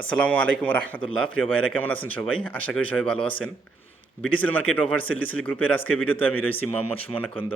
আসসালামু আলাইকুম রহমতুল্লাহ। প্রিয় ভাইরা কেমন আছেন সবাই? আশা করি সবাই ভালো আছেন। বিডিসিল মার্কেট অফার সেল গ্রুপের আজকের ভিডিওতে আমি রয়েছি মোহাম্মদ সুমনা খন্দ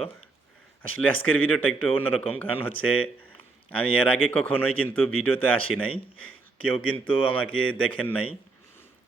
আসলে আজকের ভিডিওটা একটু অন্যরকম, কারণ হচ্ছে আমি এর আগে কখনোই কিন্তু ভিডিওতে আসি নাই। কেউ কিন্তু আমাকে দেখেন নাই।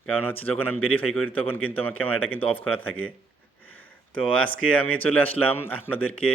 কারণ হচ্ছে যখন আমি ভেরিফাই করি, তখন কিন্তু আমার ক্যামেরাটা কিন্তু অফ করা থাকে। তো আজকে আমি চলে আসলাম আপনাদেরকে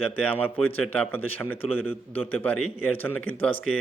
যাতে আমার পরিচয়টা আপনাদের সামনে তুলে ধরতে পারি। এর জন্য কিন্তু আজকে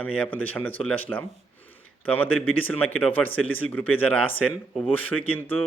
আমি আপনাদের সামনে চলে আসলাম। তো আমাদের বিডিসেল মার্কেট অফার সেলিসেল গ্রুপে যারা আছেন, অবশ্যই কিন্তু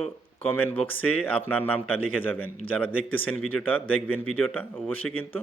কমেন্ট বক্সে আপনার নামটা লিখে যাবেন। যারা দেখতেছেন ভিডিওটা, দেখবেন ভিডিওটা, অবশ্যই কিন্তু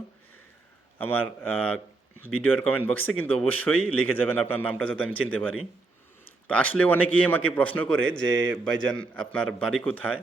আমার ভিডিওর কমেন্ট বক্সে কিন্তু অবশ্যই লিখে যাবেন আপনার নামটা যাতে আমি চিনতে পারি। তো আসলে অনেকেই আমাকে প্রশ্ন করে যে, ভাইজান, আপনার বাড়ি কোথায়?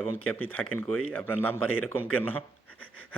এবং কি আপনি থাকেন কই? আপনার নাম্বার এরকম কেন?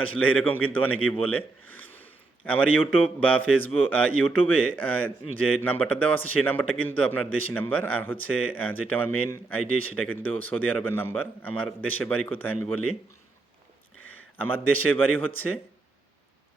আসলে এরকম কিন্তু অনেকেই বলে। আমার ইউটিউব বা ফেসবুক ইউটিউবে যে নাম্বারটা দেওয়া আছে, সেই নাম্বারটা কিন্তু আপনার দেশি নাম্বার আর হচ্ছে যেটা আমার মেন আইডি সেটা কিন্তু সৌদি আরবের নাম্বার আমার দেশের বাড়ি কোথায় আমি বলি? আমার দেশের বাড়ি হচ্ছে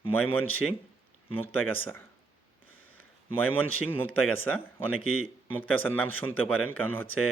ময়মনসিং, মুক্তাগাছা। ময়মনসিং, মুক্তাগাছা। অনেকেই মুক্তাগাছার নাম শুনতে পারেন, কারণ হচ্ছে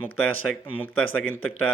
মুক্তাগাছা মুক্তাগাছা কিন্তু একটা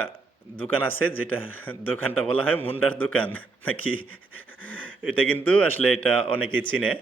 দোকান আছে যেটা দোকানটা বলা হয় মুন্ডার দোকান নাকি? এটা কিন্তু আসলে এটা অনেকেই চিনে।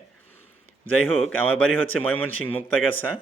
যাই হোক, আমার বাড়ি হচ্ছে ময়মনসিং মুক্তাগাছা।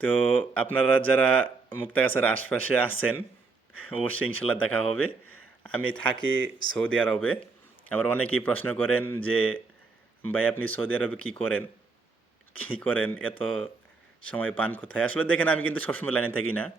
তো আপনারা যারা মুক্তাগাছার আশপাশে আছেন, অবশ্যই ইনশাল্লাহ দেখা হবে। আমি থাকি সৌদি আরবে। আবার অনেকেই প্রশ্ন করেন যে, ভাই, আপনি সৌদি আরবে কী করেন? কী করেন? এত সময় পান কোথায়? আসলে দেখেন, আমি কিন্তু সবসময় লাইনে থাকি না।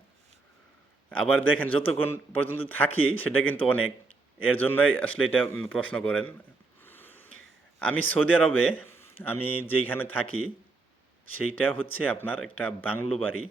আবার দেখেন যতক্ষণ পর্যন্ত থাকি, সেটা কিন্তু অনেক। এর জন্যই আসলে এটা প্রশ্ন করেন। আমি সৌদি আরবে, আমি যেইখানে থাকি, সেইটা হচ্ছে আপনার একটা বাংলো বাড়ি।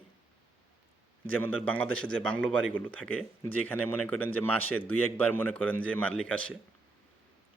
যেমন ধর বাংলাদেশে যে বাংলো বাড়িগুলো থাকে, যেখানে মনে করেন যে মাসে দুই একবার মনে করেন যে মালিক আসে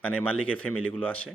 মানে মালিকের ফ্যামিলিগুলো আসে।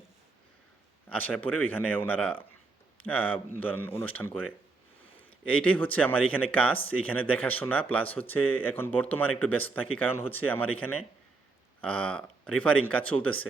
আসার পরে ওইখানে ওনারা ধরেন অনুষ্ঠান করে। এইটাই হচ্ছে আমার এখানে কাজ, এখানে দেখাশোনা প্লাস হচ্ছে এখন বর্তমানে একটু ব্যস্ত থাকি, কারণ হচ্ছে আমার এখানে রিফারিং কাজ চলতেছে।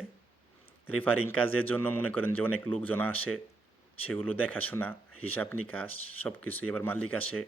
রিফারিং কাজের জন্য মনে করেন যে অনেক লোকজন আসে, সেগুলো দেখাশোনা, হিসাব নিকাশ সব কিছুই এবার মালিক আসে,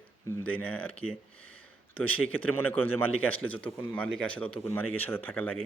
দেয় না আর কি তো সেই ক্ষেত্রে মনে করেন যে মালিক আসলে যতক্ষণ মালিক আসে, ততক্ষণ মালিকের সাথে থাকা লাগে।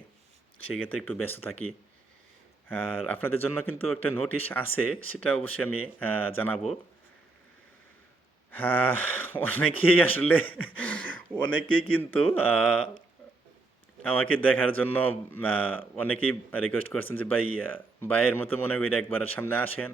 সেই ক্ষেত্রে একটু ব্যস্ত থাকি। আর আপনাদের জন্য কিন্তু একটা নোটিশ আছে, সেটা অবশ্যই আমি জানাব। অনেকেই আসলে, অনেকেই কিন্তু আমাকে দেখার জন্য অনেকেই রিকোয়েস্ট করছেন যে, ভাই ভাইয়ের মতো মনে করি একবার সামনে আসেন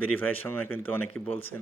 ভেরিফাইয়ের সময় কিন্তু অনেকেই বলছেন।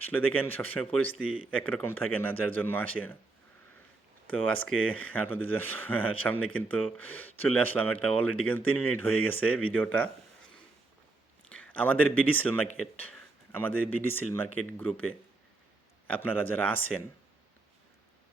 আসলে দেখেন, সবসময় পরিস্থিতি একরকম থাকে না, যার জন্য আসে না। তো আজকে আপনাদের জন্য সামনে কিন্তু চলে আসলাম একটা অলরেডি কিন্তু তিন মিনিট হয়ে গেছে ভিডিওটা। আমাদের বিডি সেল মার্কেট আমাদের বিডি সেল মার্কেট গ্রুপে আপনারা যারা আছেন,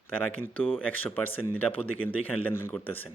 তারা কিন্তু একশো পার্সেন্ট নিরাপদে কিন্তু এখানে লেনদেন করতেছেন।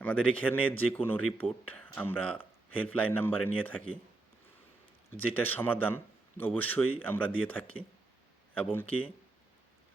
আমাদের এখানে যে কোনো রিপোর্ট আমরা হেল্পলাইন নাম্বারে নিয়ে থাকি, যেটা সমাধান অবশ্যই আমরা দিয়ে থাকি, এবং কি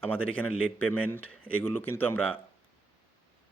আমাদের এখানে লেট পেমেন্ট এগুলো কিন্তু আমরা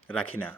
রাখি না।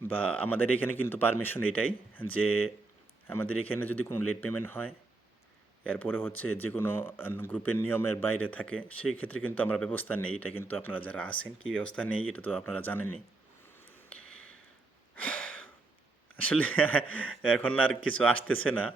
বা আমাদের এখানে কিন্তু পারমিশন এটাই যে আমাদের এখানে যদি কোনো লেট পেমেন্ট হয় এরপরে হচ্ছে যে কোনো গ্রুপের নিয়মের বাইরে থাকে, সেই ক্ষেত্রে কিন্তু আমরা ব্যবস্থা নেই। এটা কিন্তু আপনারা যারা আছেন, কি ব্যবস্থা নেই, এটা তো আপনারা জানেনই। আসলে এখন আর কিছু আসতেছে না।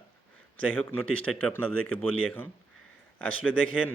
যাই হোক নোটিশটা একটু আপনাদেরকে বলি এখন। আসলে দেখেন,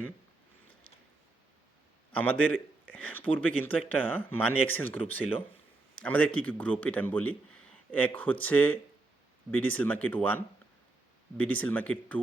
আমাদের পূর্বে কিন্তু একটা মানি এক্সচেঞ্জ গ্রুপ ছিল। আমাদের কী কী গ্রুপ এটা আমি বলি। এক হচ্ছে BD sell market one BD sell market two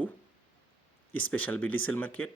special BD BD sell market,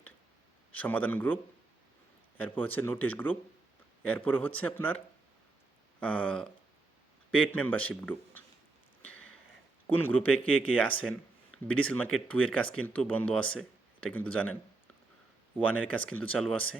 সমাধান গ্রুপ, এরপর হচ্ছে নোটিশ গ্রুপ, এরপরে হচ্ছে আপনার পেড মেম্বারশিপ গ্রুপ। কোন গ্রুপে কে কে আছেন? বিডিসেল মার্কেট টু এর কাজ কিন্তু বন্ধ আছে, এটা কিন্তু জানেন। ওয়ানের কাজ কিন্তু চালু আছে।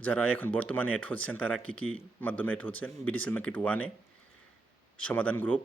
যারা এখন বর্তমানে এড হচ্ছেন, তারা কী কী মাধ্যমে এড হচ্ছেন? বিডিসেল মার্কেট ওয়ানে সমাধান গ্রুপ,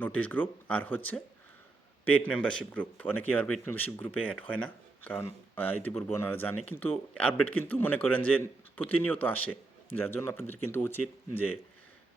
নোটিশ গ্রুপ, আর হচ্ছে পেড মেম্বারশিপ গ্রুপ অনেকেই আর পেড মেম্বারশিপ গ্রুপে অ্যাড হয় না, কারণ ইতিপূর্বে ওনারা জানে, কিন্তু আপডেট কিন্তু মনে করেন যে প্রতিনিয়ত আসে। যার জন্য আপনাদের কিন্তু উচিত যে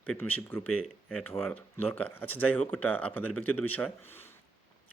পেড মেম্বারশিপ গ্রুপে অ্যাড হওয়ার দরকার। আচ্ছা যাই হোক, ওটা আপনাদের ব্যক্তিগত বিষয়।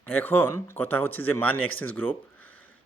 এখন কথা হচ্ছে যে money exchange group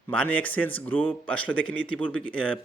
money exchange group আসলে দেখেন ইতিপূর্বে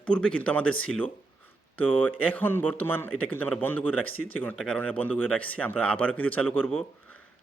পূর্বে কিন্তু আমাদের ছিল। তো এখন বর্তমান এটা কিন্তু আমরা বন্ধ করে রাখছি যে কোনো একটা কারণে বন্ধ করে রাখছি। আমরা আবারও কিন্তু চালু করব।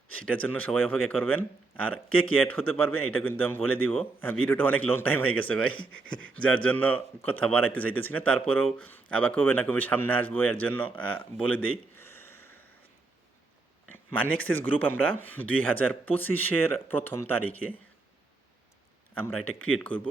সেটার জন্য সবাই অপেক্ষা করবেন। আর কে কে অ্যাড হতে পারবেন এটা কিন্তু আমি বলে দিব। হ্যাঁ, ভিডিওটা অনেক লং টাইম হয়ে গেছে ভাই। যার জন্য কথা বাড়াইতে চাইতেছি না। তারপরেও আবার কবে না কবে সামনে আসব এর জন্য বলে দিই। মানি এক্সচেঞ্জ গ্রুপ আমরা দুই হাজার পঁচিশের প্রথম তারিখে আমরা এটা ক্রিয়েট করব।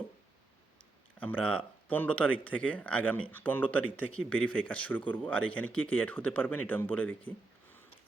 আমরা পনেরো তারিখ থেকে আগামী পনেরো তারিখ থেকে ভেরিফাই কাজ শুরু করব। আর এখানে কে কে অ্যাড হতে পারবেন এটা আমি বলে দেখি।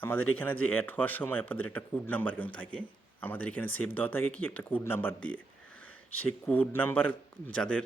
আমাদের এখানে যে অ্যাড হওয়ার সময় আপনাদের একটা কোড নাম্বার কিন্তু থাকে, আমাদের এখানে সেভ দেওয়া থাকে কি? একটা কোড নাম্বার দিয়ে। সেই কোড নাম্বার যাদের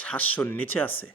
সাতশোর নিচে আছে,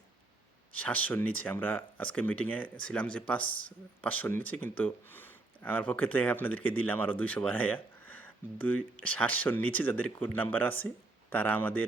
সাতশোর নিচে, আমরা আজকে মিটিংয়ে ছিলাম যে পাঁচ, পাঁচশোর নিচে, কিন্তু আমার পক্ষে থেকে আপনাদেরকে দিলাম আরও দুইশো বাড়াইয়া। দুই, সাতশোর নিচে যাদের কোড নাম্বার আছে, তারা আমাদের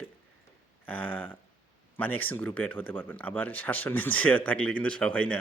মানে এক্সচেঞ্জ গ্রুপে অ্যাড হতে পারবেন। আবার সাতশোর নিচে থাকলে কিন্তু সবাই না।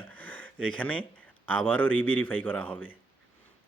এখানে আবারও রিভেরিফাই করা হবে।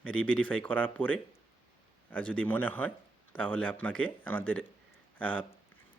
রিভেরিফাই করার পরে যদি মনে হয়, তাহলে আপনাকে আমাদের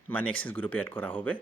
মানি এক্সচেঞ্জ গ্রুপে অ্যাড করা হবে।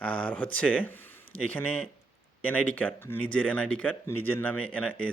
আর হচ্ছে, এখানে এনআইডি কার্ড, নিজের এনআইডি কার্ড, নিজের নামে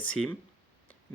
সিম,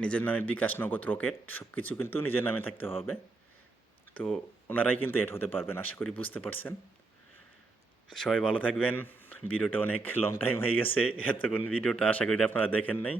নিজের নামে বিকাশ নগদ রকেট সব কিছু কিন্তু নিজের নামে থাকতে হবে। তো ওনারাই কিন্তু অ্যাড হতে পারবেন, আশা করি বুঝতে পারছেন। সবাই ভালো থাকবেন। ভিডিওটা অনেক লং টাইম হয়ে গেছে, এতক্ষণ ভিডিওটা আশা করি আপনারা দেখেন নাই।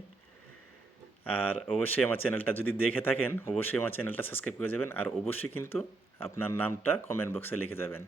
আর অবশ্যই আমার চ্যানেলটা যদি দেখে থাকেন, অবশ্যই আমার চ্যানেলটা সাবস্ক্রাইব করে যাবেন, আর অবশ্যই কিন্তু আপনার নামটা কমেন্ট বক্সে লিখে যাবেন।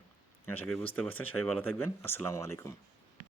আশা করি বুঝতে পারছেন, সবাই ভালো থাকবেন, আসসালামু আলাইকুম।